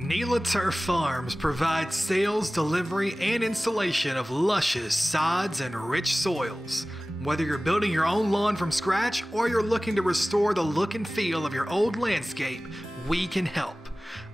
NELA Turf Farms provides sales, delivery, and installation of luscious sods and rich soils. Whether you're building your own lawn from scratch or you're looking to restore the look and feel of your old landscape, we can help.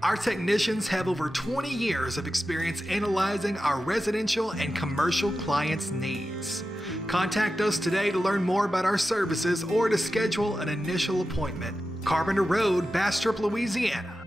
Our technicians have over 20 years of experience analyzing our residential and commercial clients' needs. Contact us today to learn more about our services or to schedule an initial appointment. Carpenter Road, Bastrop, Louisiana.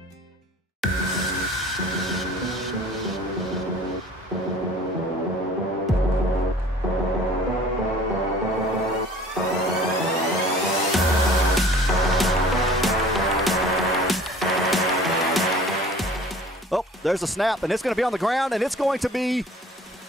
There's a snap, and it's going to be on the ground, and it's going to be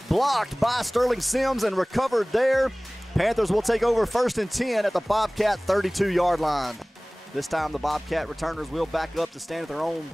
blocked by Sterling Sims and recovered there. Panthers will take over first and 10 at the Bobcat 32 yard line. This time the Bobcat returners will back up to stand at their own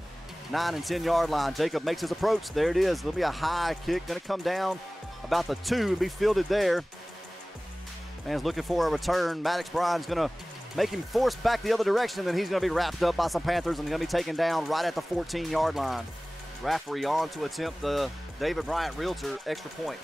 9 and 10 yard line. Jacob makes his approach. There it is. It'll be a high kick, going to come down about the two and be fielded there. Man's looking for a return. Maddox Bryan's going to make him force back the other direction, and then he's going to be wrapped up by some Panthers and going to be taken down right at the 14 yard line. Raftery on to attempt the David Bryant Realtor extra point.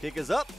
Kick is up.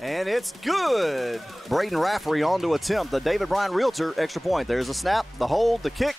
And it's good. Braden Raftery on to attempt the David Bryant Realtor extra point. There's a snap, the hold, the kick.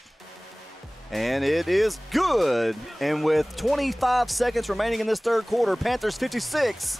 And it is good. And with 25 seconds remaining in this third quarter, Panthers 56,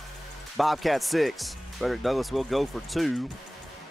Bobcats 6. Frederick Douglass will go for two.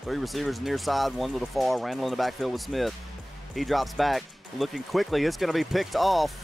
Three receivers near side, one to the far. Randall in the backfield with Smith. He drops back, looking quickly. It's going to be picked off.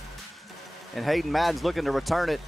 And Hayden Madden's looking to return it.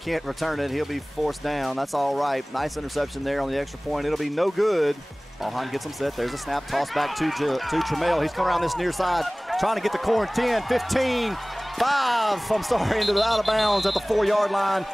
Can't return it. He'll be forced down. That's all right. Nice interception there on the extra point. It'll be no good. Lawhan gets him set. There's a snap. Toss back to, to Trammell. He's coming around this near side, trying to get the corner. 10, 15, 5. I'm sorry, into the out of bounds at the four yard line.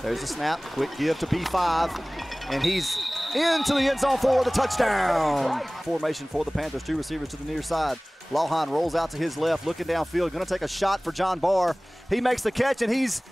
There's a snap. Quick give to P5. And he's into the end zone for the touchdown. Formation for the Panthers. Two receivers to the near side. Lawhan rolls out to his left, looking downfield. Going to take a shot for John Barr. He makes the catch, and he's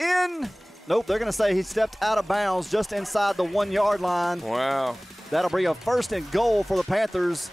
in. Nope, they're going to say he stepped out of bounds just inside the one yard line. Wow. That'll be a first and goal for the Panthers.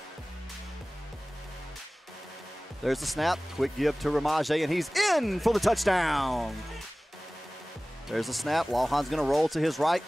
There's the snap. Quick give to Ramaje, and he's in for the touchdown. There's the snap. Lawhan's going to roll to his right.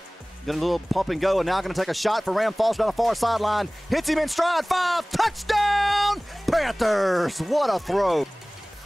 Going a little pump and go, and now going to take a shot for Ram. Falls down the far sideline. Hits him in stride. Five. Touchdown, Panthers. What a throw.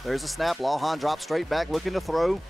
There's a snap. Lawhan drops straight back, looking to throw.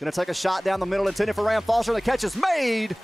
Going to take a shot down the middle, intended for Ram Foster. The catch is made.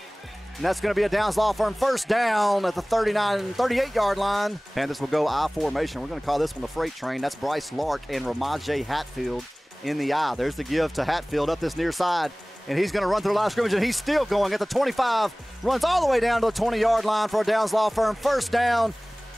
And that's going to be a Downs Law Firm first down at the 39, 38 yard line. Panthers will go I formation. We're going to call this one the freight train. That's Bryce Lark and Ramaje Hatfield in the I. There's the give to Hatfield up this near side. And he's going to run through the line of scrimmage, and he's still going at the 25. Runs all the way down to the 20 yard line for a Downs Law Firm first down.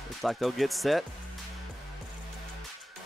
Looks like they'll get set.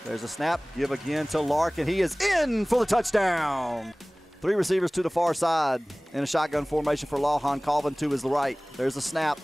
There's a snap. Give again to Lark, and he is in for the touchdown. Three receivers to the far side in a shotgun formation for Lawhan. Colvin to his right. There's a snap.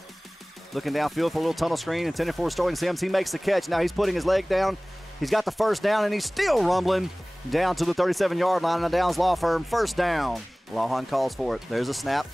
Looking downfield for a little tunnel screen, intended for Sterling Sims. He makes the catch. Now he's putting his leg down. He's got the first down, and he's still rumbling down to the 37 yard line. And Downs Law Firm first down. Lawhan calls for it. There's a snap.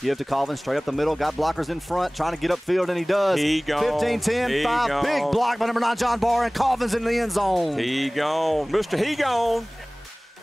Give to Colvin straight up the middle. Got blockers in front, trying to get upfield, and he does. He gone. 15 10, He 5. gone. Big block by number 9, John Barr, and Colvin's in the end zone. He gone. Mr. He gone.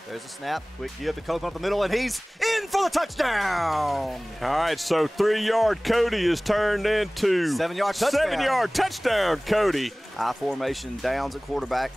There's a snap. Quick give to Copeland up the middle, and he's in for the touchdown. All right, so three yard Cody is turned into Seven yard touchdown. Seven yard touchdown, Cody. I formation, Downs at quarterback.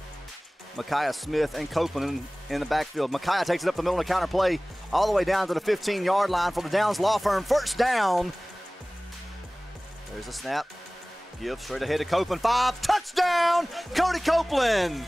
Micaiah Smith and Copeland in, in the backfield. Micaiah takes it up the middle of the counter play, all the way down to the 15 yard line for the Downs Law Firm. First down. There's a snap. Give straight ahead to Copeland. Five. Touchdown, Cody Copeland.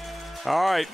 All right.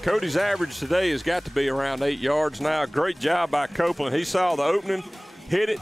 Cody's average today has got to be around eight yards now. Great job by Copeland. He saw the opening, hit it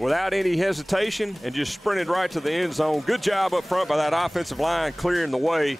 without any hesitation, and just sprinted right to the end zone. Good job up front by that offensive line clearing the way.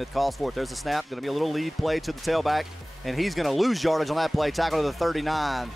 Smith calls for it. There's a snap. Going to be a little lead play to the tailback, and he's going to lose yardage on that play. Tackle to the 39.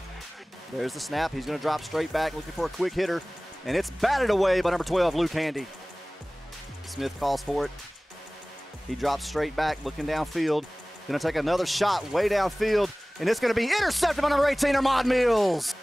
There's the snap. He's going to drop straight back, looking for a quick hitter, and it's batted away by number 12, Luke Handy. Smith calls for it. He drops straight back, looking downfield. Going to take another shot way downfield, and it's going to be intercepted by number 18, Ahmad Mills.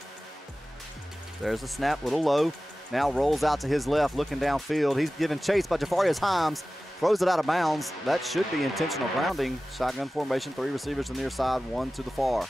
There's the snap, little low. Now rolls out to his left, looking downfield. He's given chase by Jafarius Himes. Throws it out of bounds. That should be intentional grounding. Shotgun formation, three receivers to the near side, one to the far.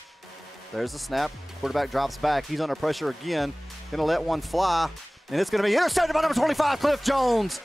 There's the snap. Quarterback drops back. He's under pressure again. Gonna let one fly. And it's gonna be intercepted by number 25, Cliff Jones.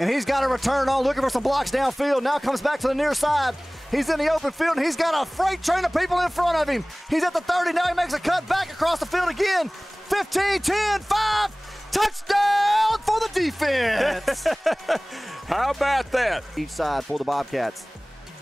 And he's got a return on, looking for some blocks downfield. Now comes back to the near side. He's in the open field, and he's got a freight train of people in front of him. He's at the 30. Now he makes a cut back across the field again. 15, 10, 5. Touchdown for the defense. How about that? Each side for the Bobcats.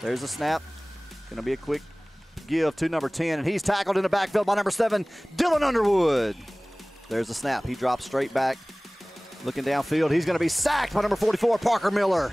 There's a snap. Going to be a quick give to number 10, and he's tackled in the backfield by number 7, Dylan Underwood. There's a snap. He drops straight back. Looking downfield, he's going to be sacked by number 44, Parker Miller.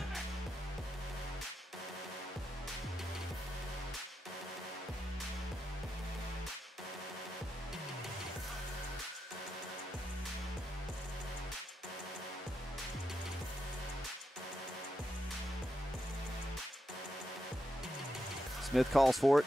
Smith calls for it.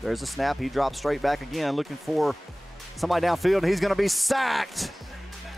There's a snap. He drops straight back again, looking for somebody downfield, he's going to be sacked.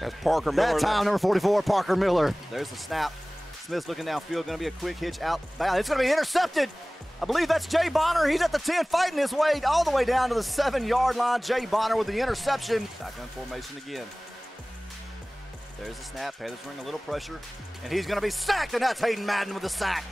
That's Parker Miller. That time, number 44, Parker Miller. There's the snap. Smith's looking downfield. Going to be a quick hitch out. It's going to be intercepted. I believe that's Jay Bonner. He's at the 10, fighting his way all the way down to the seven-yard line. Jay Bonner with the interception. Shotgun formation again. There's the snap. Panthers bring a little pressure, and he's going to be sacked, and that's Hayden Madden with the sack.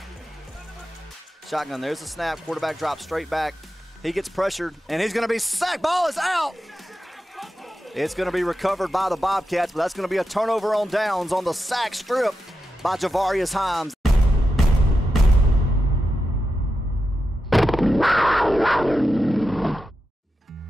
Shotgun. There's the snap. Quarterback drops straight back. He gets pressured, and he's going to be sacked. Ball is out. It's going to be recovered by the Bobcats, but that's going to be a turnover on downs on the sack strip by Javarius Himes.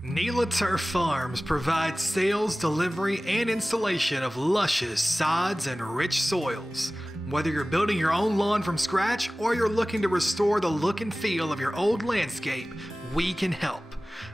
NELA Turf Farms provides sales, delivery, and installation of luscious sods and rich soils. Whether you're building your own lawn from scratch or you're looking to restore the look and feel of your old landscape, we can help.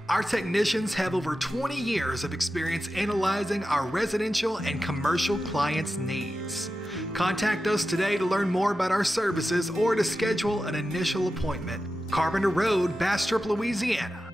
Our technicians have over 20 years of experience analyzing our residential and commercial clients' needs. Contact us today to learn more about our services or to schedule an initial appointment. Carpenter Road, Bastrop, Louisiana.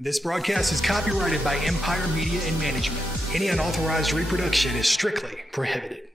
This broadcast is copyrighted by Empire Media and Management. Any unauthorized reproduction is strictly prohibited.